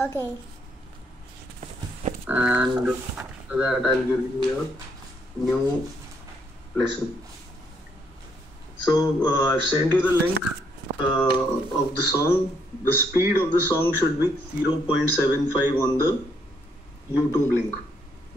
Okay. And after that, I'll give you a new lesson. So uh, I've sent you the link uh, of the song. The speed of the song should be 0.75 on the YouTube link.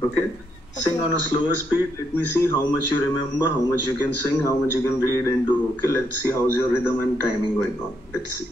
Okay? Sing Okay. on a slower speed. Let me see how much you remember, how much you can sing, how much you can read and do. Okay, let's see how's your rhythm and timing going on. Let's see.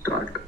Start.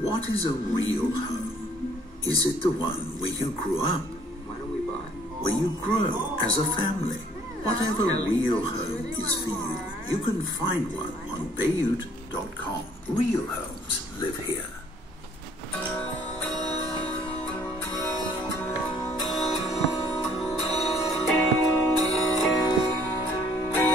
What is a real home? Is it the one where you grew up? Why don't we buy? Where you grow as a family? Whatever real home is for you, you can find one on Bayut.com. Real homes live here.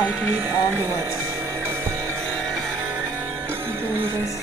Try to read all the words. Don't just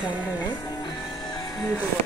join the word. Read the word.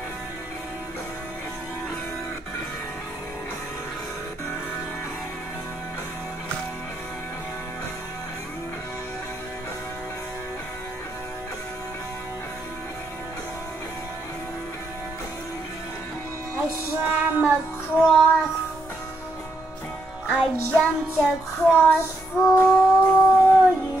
Jumped across for you.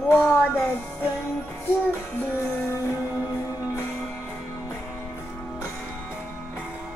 What a thing to do.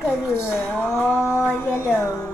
Cause were all yellow.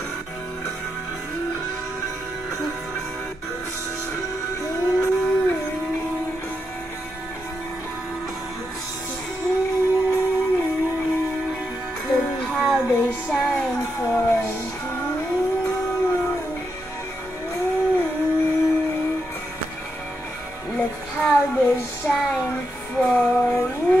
Shine for you.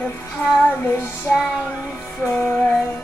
Look how they shine for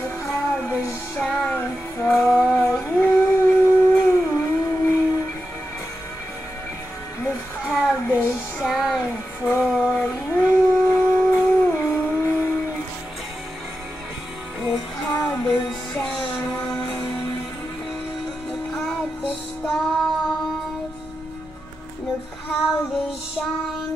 Look how they shine for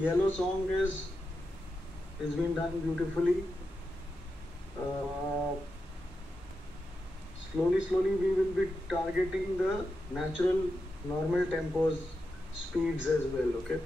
yellow song is is been done beautifully. Uh, slowly, slowly, we will be targeting the natural, normal tempos, speeds as well. Okay.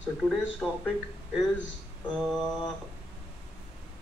So today's topic is uh,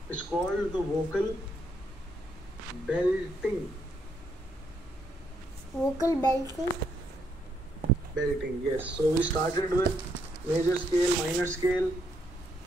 is called the vocal belting. Vocal belting. belting yes so we started with major scale minor scale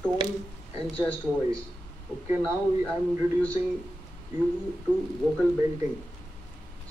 tone and chest voice. Okay now we, i'm introducing you to vocal belting.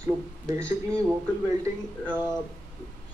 So basically vocal belting uh,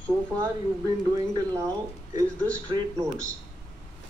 so far you've been doing till now is the straight notes.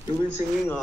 You've been singing ah,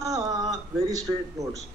ah, very straight notes.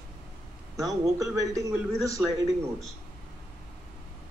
Now vocal belting will be the sliding notes.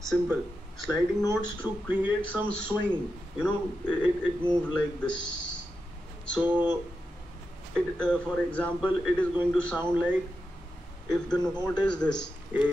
Simple. Sliding notes to create some swing you know it, it moves like this. So it uh, for example it is going to sound like if the note is this. A,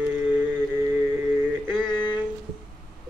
a,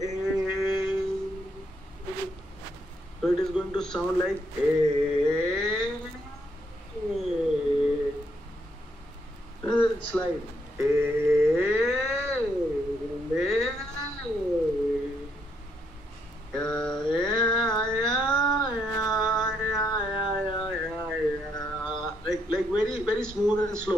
a, so it is going to sound like a, a. Slide. A, a,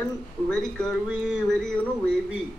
and very curvy, very you know wavy.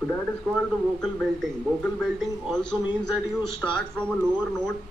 So that is called the vocal belting. Vocal belting also means that you start from a lower note.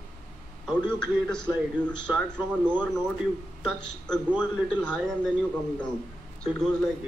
How do you create a slide? You start from a lower note, you touch, uh, go a little high, and then you come down. So it goes like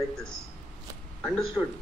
like this. Understood?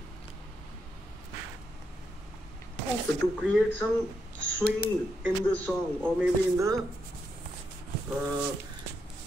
So to create some swing in the song or maybe in the uh,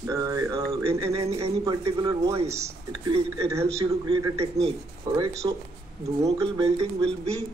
uh, uh, in, in any, any particular voice, it, it, it helps you to create a technique. All right. So the vocal belting will be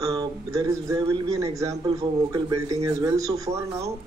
uh, there is there will be an example for vocal belting as well. So for now,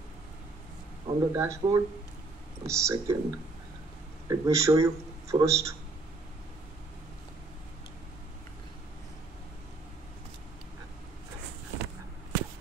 on the dashboard, second let me show you first.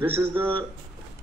This is the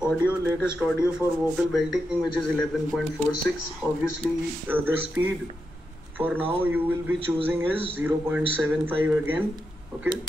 audio, latest audio for vocal belting, which is 11.46. Obviously, uh, the speed for now you will be choosing is 0.75 again. Okay.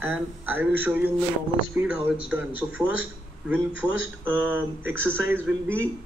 And I will show you in the normal speed how it's done. So first, will first um exercise will be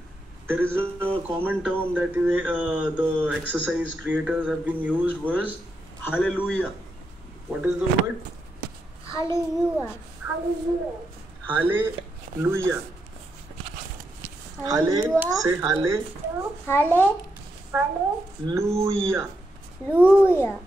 there is a common term that uh, the exercise creators have been used was hallelujah. What is the word? Hallelujah. Hallelujah. Hallelujah. Halle, say halle. Hallelujah. Hallelujah.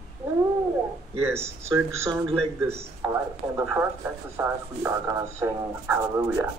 Yes, so it sounds like this. Alright, in the first exercise we are gonna sing Hallelujah.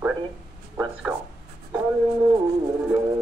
Ready? Let's go. Hallelujah.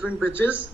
Different pitches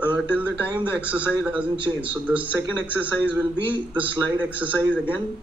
uh, till the time the exercise doesn't change. So the second exercise will be the slide exercise again.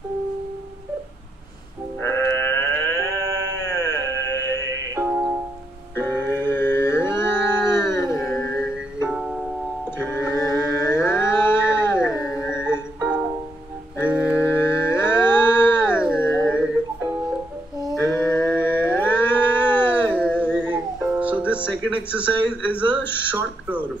Second exercise is a short curve.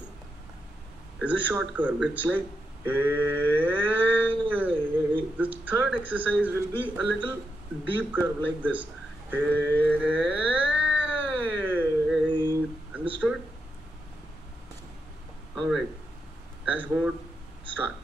It's a short curve. It's like hey. The third exercise will be a little deep curve like this. Hey. Understood? All right. Dashboard. Start.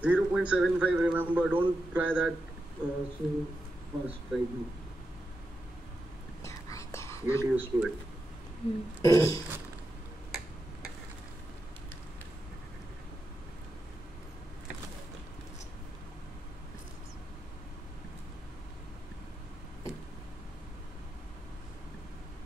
0.75. Remember, don't try that uh, so fast right now. Get used to it.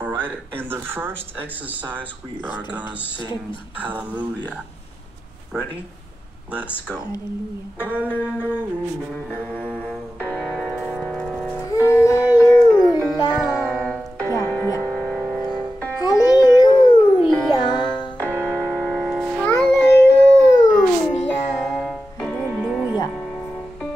Alright, in the first exercise, we are gonna sing Hallelujah. Ready? Let's go. Hallelujah. Hallelujah.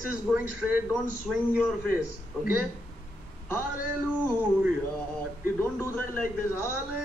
Face is going straight. Don't swing your face. Okay? Hmm. Hallelujah. You don't do that like this. Hallelujah.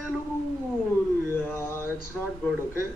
It's not good, okay?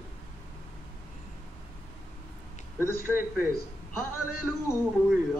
With a straight face. Hallelujah.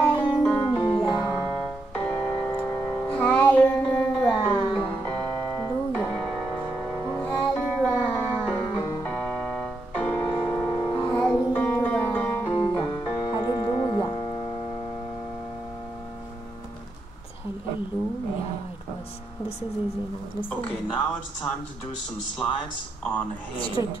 Hallelujah. It was. This is easy now. Okay, now it's time to do some slides on hey. Straight.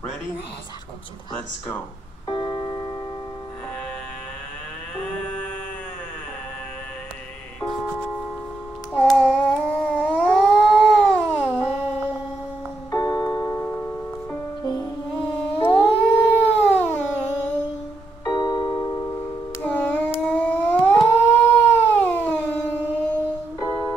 Ready? Let's go.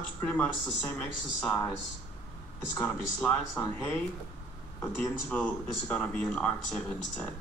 It's pretty much the same exercise. It's gonna be slides on hey, but the interval is gonna be an octave instead.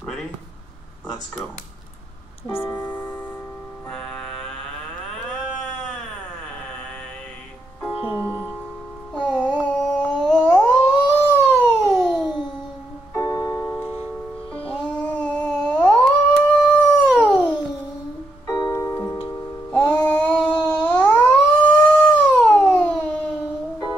Ready? Let's go.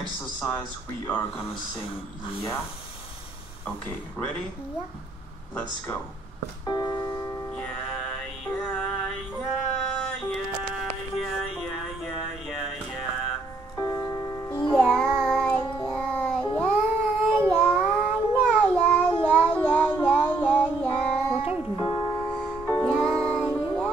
Exercise, we are gonna sing yeah. Okay, ready? Yeah. Let's go.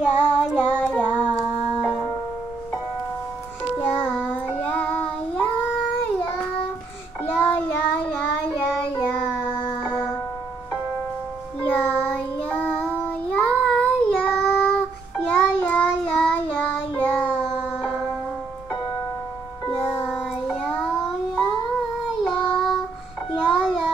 yeah.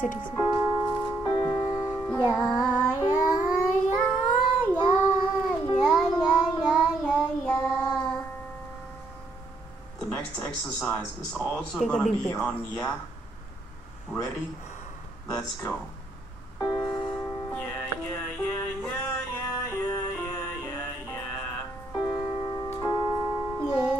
है ठीक से The next exercise is also Take a going to deep be breath. on yeah. Ready? Let's go.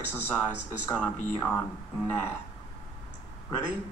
Exercise is gonna be on na. Ready?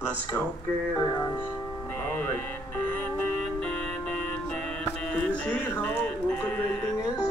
Let's go. Okay, Rehansh. Alright. Do you see how vocal belting is?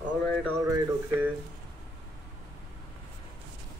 Alright, alright, okay.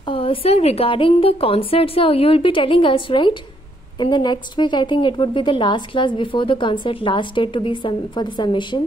Uh, sir, regarding the concerts, uh, you will be telling us, right? In the next week, I think it would be the last class before the concert, last date to be some for the submission.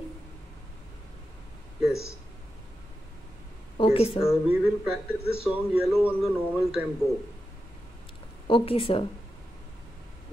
Yes. Okay, yes. sir. Uh, we will practice this song Yellow on the normal tempo. Okay, sir.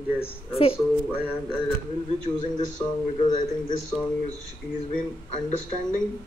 Yes. Uh, Say- so I, am, I will be choosing this song because I think this song is he's been understanding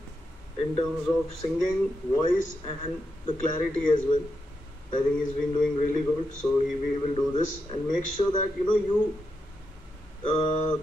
in terms of singing, voice, and the clarity as well. I think he's been doing really good. So he, we will do this and make sure that you know you uh,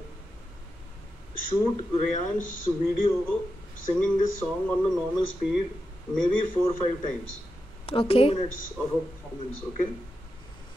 shoot Ryan's video singing this song on the normal speed, maybe four or five times. Okay. Two minutes of a performance. Okay.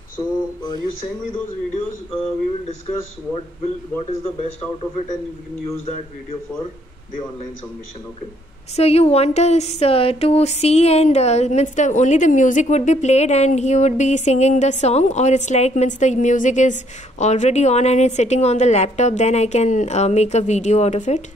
So uh, you send me those videos. Uh, we will discuss what will what is the best out of it, and you can use that video for the online submission. Okay. So you want us uh, to see and uh, means the only the music would be played and he would be singing the song, or it's like means the music is already on and it's sitting on the laptop. Then I can uh, make a video out of it.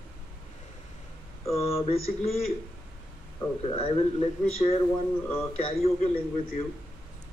Uh, basically, okay. I will let me share one uh, karaoke link with you.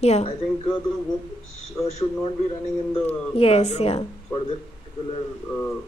Yeah. I think uh, the vocals uh, should not be running in the Yes, background for this particular uh,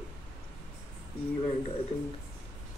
event. I think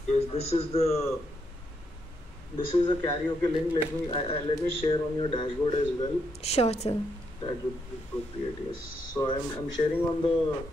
yes, this is the this is a karaoke link. Let me I, I, let me share on your dashboard as well. Sure, sir. That would be appropriate. Yes. So I'm I'm sharing on the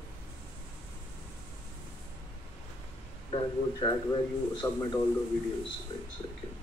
dashboard chat where you submit all the videos. Right. So I can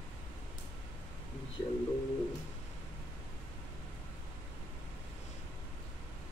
yellow.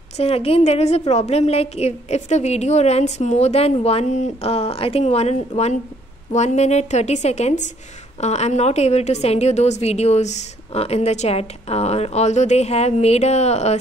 So again, there is a problem. Like if if the video runs more than one, uh, I think one one one minute thirty seconds, uh, I'm not able to send you those videos uh, in the chat. Uh, although they have made a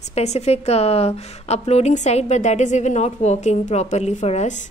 specific uh, uploading site, but that is even not working properly for us.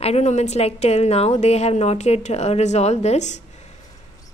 I don't know. Means like till now they have not yet uh, resolved this.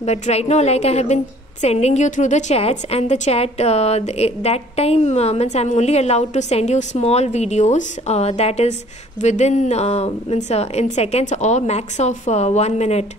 But right now, Okay, like I okay, have been sending you through the chats and the chat uh, th- that time uh, means i'm only allowed to send you small videos uh, that is within uh, means uh, in seconds or max of uh, one minute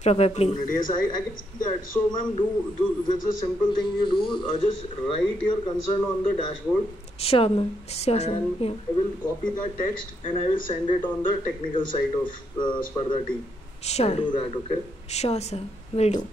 probably Yes, I, I can see that. So, ma'am, do do that's a simple thing you do. Uh, just write your concern on the dashboard, sure ma'am sure sure yeah I will copy that text and I will send it on the technical side of uh, Sparda team. sure I'll sure do that. Okay. sure sir will do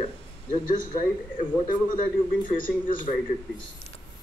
Yeah. Just just write whatever that you've been facing. Just write it, please.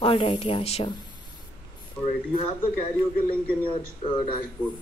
all right yeah sure All right. You have the karaoke link in your uh, dashboard.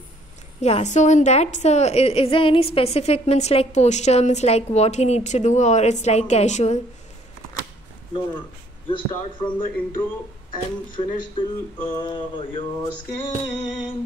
yeah so in that is, is there any specific means like posture means like what he needs to do or it's like casual No, no. Just start from the intro and finish till uh, your skin.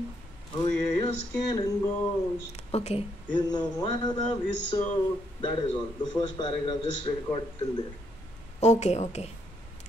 Oh yeah, your skin and bones. okay You know I love you so. That is all. The first paragraph, just record till there. okay okay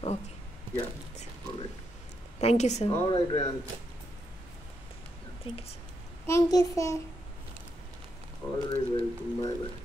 okay Yeah. All right. thank you sir All right, Ryan. thank you sir Thank you, sir. Always welcome. Bye bye.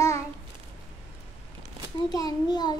Bye. Now can we all